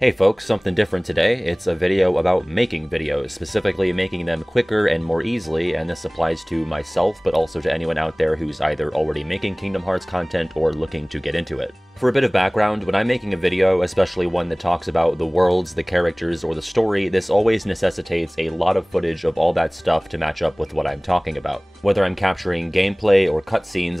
Hey folks, something different today. It's a video about making videos, specifically making them quicker and more easily, and this applies to myself, but also to anyone out there who's either already making Kingdom Hearts content or looking to get into it. For a bit of background, when I'm making a video, especially one that talks about the worlds, the characters, or the story, this always necessitates a lot of footage of all that stuff to match up with what I'm talking about. Whether I'm capturing gameplay or cutscenes,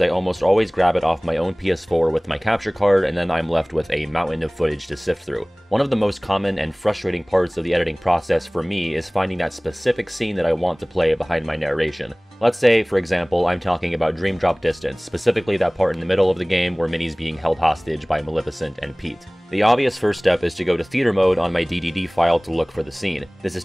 I almost always grab it off my own PS4 with my capture card, and then I'm left with a mountain of footage to sift through. One of the most common and frustrating parts of the editing process for me is finding that specific scene that I want to play behind my narration. Let's say, for example, I'm talking about Dream Drop Distance, specifically that part in the middle of the game where Minnie's being held hostage by Maleficent and Pete. The obvious first step is to go to theater mode on my DDD file to look for the scene. This is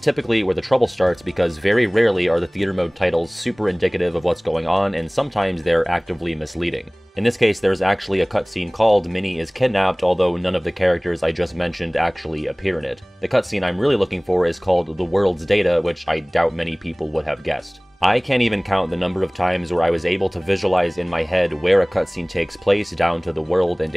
typically where the trouble starts because very rarely are the theater mode titles super indicative of what's going on, and sometimes they're actively misleading. In this case, there's actually a cutscene called Minnie is Kidnapped, although none of the characters I just mentioned actually appear in it. The cutscene I'm really looking for is called The World's Data, which I doubt many people would have guessed. I can't even count the number of times where I was able to visualize in my head where a cutscene takes place down to the world and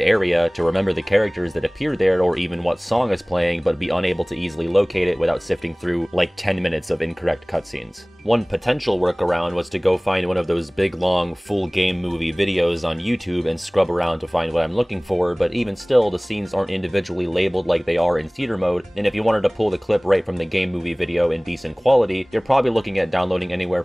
area to remember the characters that appear there or even what song is playing, but be unable to easily locate it without sifting through like 10 minutes of incorrect cutscenes. One potential workaround was to go find one of those big long full game movie videos on YouTube and scrub around to find what I'm looking for, but even still, the scenes aren't individually labeled like they are in theater mode, and if you wanted to pull the clip right from the game movie video in decent quality, you're probably looking at downloading anywhere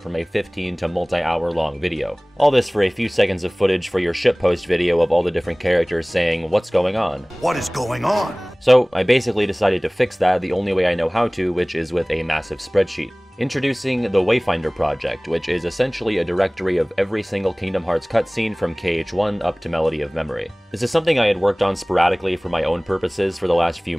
from a 15 to multi-hour long video. All this for a few seconds of footage for your shitpost video of all the different characters saying, what's going on? What is going on? So I basically decided to fix that the only way I know how to, which is with a massive spreadsheet. Introducing the Wayfinder project, which is essentially a directory of every single Kingdom Hearts cutscene from KH1 up to Melody of Memory. This is something I had worked on sporadically for my own purposes for the last few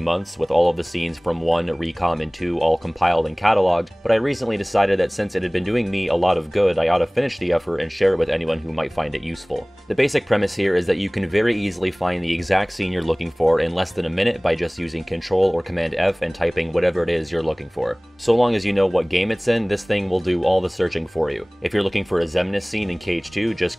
months, with all of the scenes from 1, Recom, and 2 all compiled and cataloged, but I recently decided that since it had been doing me a lot of good, I ought to finish the effort and share it with anyone who might find it useful. The basic premise here is that you can very easily find the exact scene you're looking for in less than a minute by just using Control or Command F and typing whatever it is you're looking for. So long as you know what game it's in, this thing will do all the searching for you. If you're looking for a Xemnas scene in KH2, just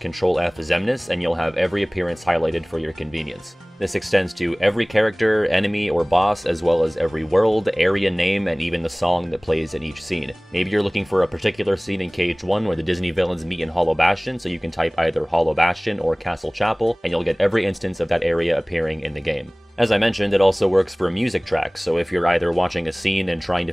Control F Xemnas and you'll have every appearance highlighted for your convenience. This extends to every character, enemy, or boss, as well as every world, area name, and even the song that plays in each scene. Maybe you're looking for a particular scene in KH1 where the Disney villains meet in Hollow Bastion, so you can type either Hollow Bastion or Castle Chapel, and you'll get every instance of that area appearing in the game. As I mentioned, it also works for music tracks, so if you're either watching a scene and trying to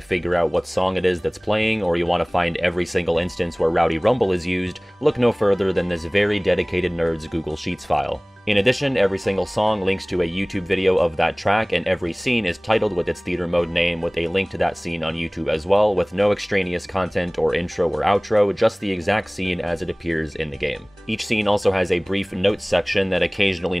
figure out what song it is that's playing, or you want to find every single instance where Rowdy Rumble is used, look no further than this very dedicated nerd's Google Sheets file. In addition, every single song links to a YouTube video of that track, and every scene is titled with its theater mode name with a link to that scene on YouTube as well, with no extraneous content or intro or outro, just the exact scene as it appears in the game. Each scene also has a brief notes section that occasionally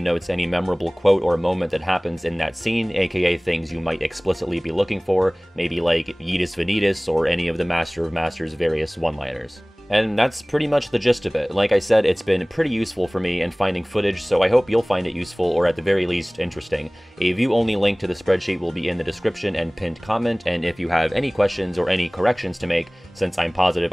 notes any memorable quote or moment that happens in that scene, aka things you might explicitly be looking for, maybe like Yeetus Vanitas or any of the Master of Masters' various one-liners. And that's pretty much the gist of it. Like I said, it's been pretty useful for me in finding footage, so I hope you'll find it useful or at the very least interesting. A view-only link to the spreadsheet will be in the description and pinned comment, and if you have any questions or any corrections to make, since I'm positive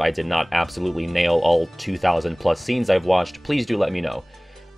I did not absolutely nail all 2,000 plus scenes I've watched, please do let me know.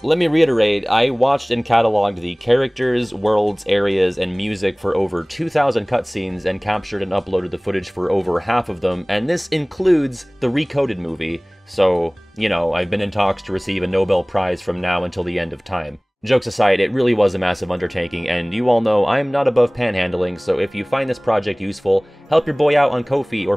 Let me reiterate, I watched and cataloged the characters, worlds, areas, and music for over 2,000 cutscenes and captured and uploaded the footage for over half of them, and this includes the Recoded movie, so, you know, I've been in talks to receive a Nobel Prize from now until the end of time. Jokes aside, it really was a massive undertaking, and you all know I'm not above panhandling, so if you find this project useful, help your boy out on Ko-fi or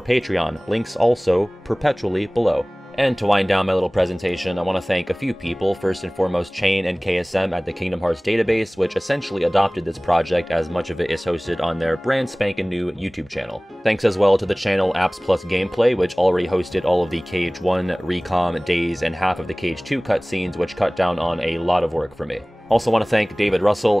Patreon, links also perpetually below. And to wind down my little presentation, I want to thank a few people, first and foremost Chain and KSM at the Kingdom Hearts database, which essentially adopted this project as much of it is hosted on their brand spanking new YouTube channel. Thanks as well to the channel Apps Plus Gameplay, which already hosted all of the KH1, Recom, Days, and half of the KH2 cutscenes, which cut down on a lot of work for me. Also want to thank David Russell,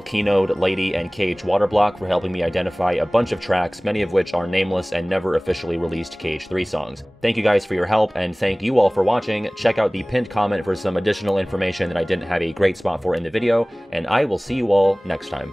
Keynote, Lady, and KH Waterblock for helping me identify a bunch of tracks, many of which are nameless and never officially released KH3 songs. Thank you guys for your help, and thank you all for watching. Check out the pinned comment for some additional information that I didn't have a great spot for in the video, and I will see you all next time.